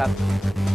ครับ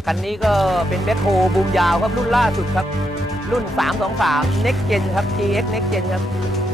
คันนี้ก็เป็นแบ็คโฮบูมยาวครับรุ่นล่าสุดครับ รุ่น 323 Next Gen ครับ GX Next Gen ครับ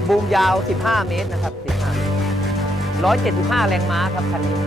บูมยาว 15 เมตรนะครับ 15เมตร175 แรงม้าครับคันนี้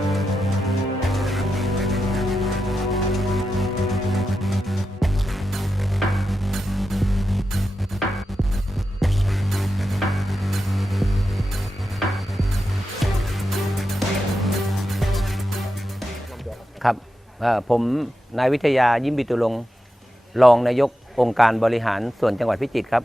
ครับ ผมนายวิทยายิ้มบิตุลงค์รองนายกองค์การบริหารส่วนจังหวัดพิจิตรครับ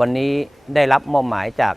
วันนี้ได้รับมอบหมายจาก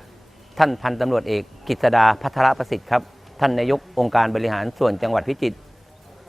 ท่านพันตำรวจเอกกิษดาพัทรประสิทธิ์ครับท่านนายกองค์การบริหารส่วนจังหวัดพิจิตร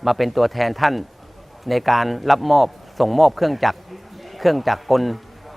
มาเป็นตัวแทนท่านในการรับมอบส่งมอบเครื่องจักรเครื่องจักรกล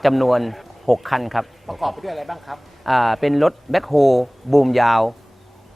จำนวน 6 คันครับประกอบไปด้วยอะไรบ้างครับอ่าเป็นรถแบ็คโฮบูมยาว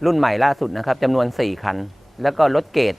รุ่นใหม่ล่าสุดนะครับจำนวน 4 คัน แล้วก็รถเกรด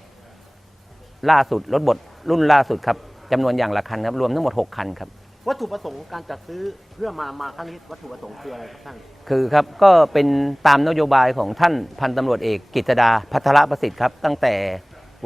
ล่าสุดรถบดรุ่นล่าสุดครับจำนวนอย่างละคันครับรวมทั้งหมด 6 คันครับ วัตถุประสงค์ของการจัดซื้อเพื่อมามาครั้งนี้วัตถุประสงค์คืออะไรครับท่าน คือครับก็เป็นตามนโยบายของท่านพันตำรวจเอกกิตดาพัทรประสิทธิ์ครับตั้งแต่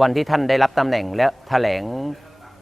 วันที่ท่านได้รับตำแหน่งและแถลง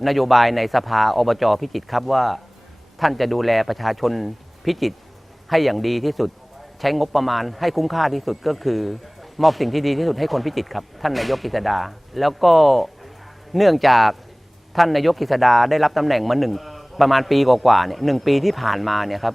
นโยบายในสภาอบจพิจิตรครับว่า ท่านจะดูแลประชาชนพิจิตรให้อย่างดีที่สุดใช้งบประมาณให้คุ้มค่าที่สุดก็คือ มอบสิ่งที่ดีที่สุดให้คนพิจิตรครับ ท่านนายกกิษดา แล้วก็ เนื่องจากท่านนายกกิษดาได้รับตำแหน่งมาหนึ่งประมาณปีกว่าๆเนี่ยหนึ่งปีที่ผ่านมาเนี่ยครับ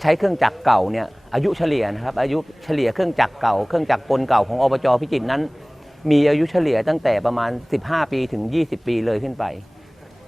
ใช้เครื่องจักรเก่าเนี่ยอายุเฉลี่ยนะครับอายุเฉลี่ยเครื่องจักรเก่าเครื่องจักรกลเก่าของอบจพิจิตรนั้น มีอายุเฉลี่ยตั้งแต่ประมาณ 15 ปีถึง 20 ปีเลยขึ้นไป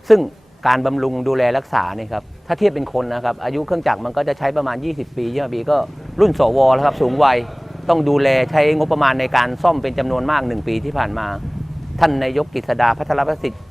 ซึ่งการบำรุงดูแลรักษาเนี่ยครับถ้าเทียบเป็นคนนะครับอายุเครื่องจักรมันก็จะใช้ประมาณ 20 ปี20ปีก็รุ่นสวแล้วครับสูงวัยต้องดูแลใช้งบประมาณในการซ่อมเป็นจำนวนมาก 1 ปีที่ผ่านมา ท่านนายกกฤษดาพัทรประสิทธิ์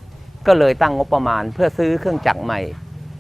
ก็เลยตั้งงบประมาณ เพื่อซื้อเครื่องจักรใหม่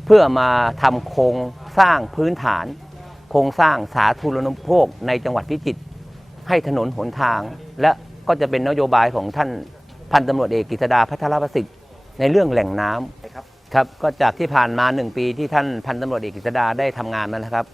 เพื่อมาทำโครงสร้างพื้นฐาน โครงสร้างสาธารณูปโภคในจังหวัดพิจิตรให้ถนนหนทาง และก็จะเป็นนโยบายของท่านพันตำรวจเอกกฤษดาพัทรประสิทธิ์ในเรื่องแหล่งน้ำครับครับก็จากที่ผ่านมา 1 ปีที่ท่านพันตำรวจเอกกฤษดาได้ทำงานมานะครับ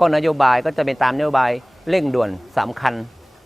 ก็นโยบายก็จะเป็นตามนโยบายเร่งด่วนสำคัญ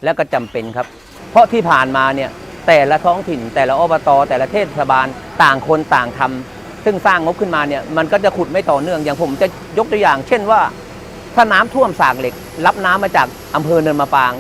และก็จำเป็นครับ เพราะที่ผ่านมาเนี่ย แต่ละท้องถิ่น แต่ละอบต แต่ละเทศบาลต่างคนต่างทำซึ่งสร้างงบขึ้นมาเนี่ยมันก็จะขุดไม่ต่อเนื่องอย่างผมจะยกตัวอย่าง เช่นว่า ถ้าน้ำท่วมสากเหล็ก รับน้ำมาจากอำเภอเนินมะปาง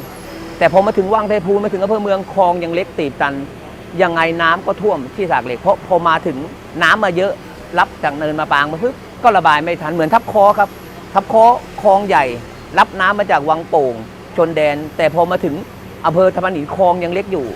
แต่พอมาถึงวังไทพูนมาถึงอำเภอเมืองคลองยังเล็กตีบตันยังไงน้ำก็ท่วมที่สากเหล็กเพราะพอมาถึงน้ำมาเยอะรับจากเนินมาปางมาปึ๊บก็ระบายไม่ทันเหมือนทับคอครับ ทับคอคลองใหญ่ รับน้ำมาจากวังโป่งชนแดน แต่พอมาถึงอำเภอธรรมนิคลองยังเล็กอยู่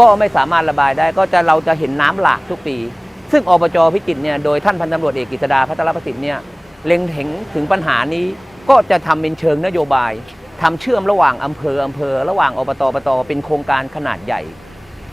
ก็ไม่สามารถระบายได้ก็จะเราจะเห็นน้ำหลากทุกปี ซึ่งอบจพิจิตรเนี่ยโดยท่านพันตำรวจเอกกฤษดาพัทรประสิทธิ์เนี่ยเล็งเห็นถึงปัญหานี้ก็จะทำเป็นเชิงนโยบายทำเชื่อมระหว่างอำเภออำเภอ ระหว่างอบตอบตเป็นโครงการขนาดใหญ่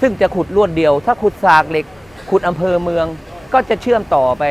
ซึ่งจะขุดลวดเดียว ถ้าขุดสากเหล็ก ขุดอำเภอเมือง ก็จะเชื่อมต่อไป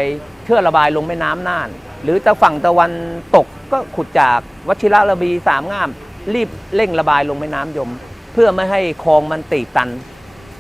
เชื่อระบายลงแม่น้ำน่าน หรือจะฝั่งตะวันตกก็ขุดจากวชิระระบีสามงาม รีบเร่งระบายลงแม่น้ำยม เพื่อไม่ให้คลองมันตีตัน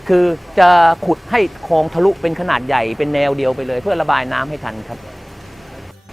คือจะขุดให้คลองทะลุเป็นขนาดใหญ่เป็นแนวเดียวไปเลย เพื่อระบายน้ำให้ทันครับ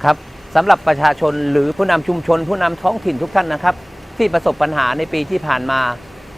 ครับสำหรับประชาชนหรือผู้นำชุมชน ผู้นำท้องถิ่นทุกท่านนะครับ ที่ประสบปัญหาในปีที่ผ่านมา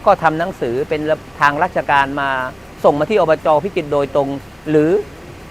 ก็ทำหนังสือเป็นทางราชการมา ส่งมาที่อบจพิจิตรโดยตรง หรือ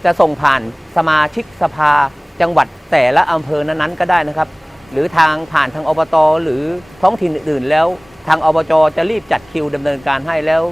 จะส่งผ่านสมาชิกสภา จังหวัดแต่ละอำเภอนั้นๆก็ได้นะครับ หรือทางผ่านทางอบตหรือท้องถิ่นอื่นๆ แล้วทางอบจจะรีบจัดคิวดำเนินการให้แล้ว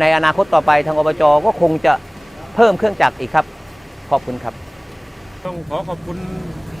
ในอนาคตต่อไปทางอบจก็คงจะเพิ่มเครื่องจักรอีกครับ ขอบคุณครับ ต้องขอขอบคุณ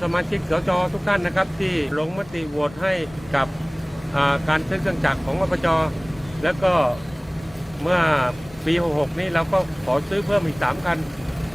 สมาชิกสจทุกท่านนะครับ ที่ลงมติโหวตให้กับอ่าการซื้อเครื่องจักรของอบจแล้วก็เมื่อปี 66 นี้เราก็ขอซื้อเพิ่มอีก 3 คัน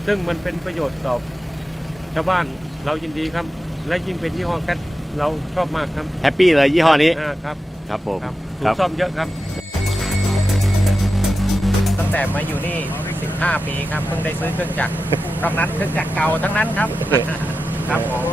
ซึ่งมันเป็นประโยชน์ต่อชาวบ้านเรายินดีครับ และยิ่งเป็นยี่ห้อแก๊สเราชอบมากครับ แฮปปี้เลยยี่ห้อนี้ อ่าครับ ครับผม ครับถูครักบซ่อมเยอะครับตั้ง แต่มาอยู่นี่ 15 ปีครับเพิ่งได้ซื้อเครื่องจักรนอกนั้นเครื่องจักรเก่าทั้งนั้นครับ ครับผม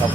ครับ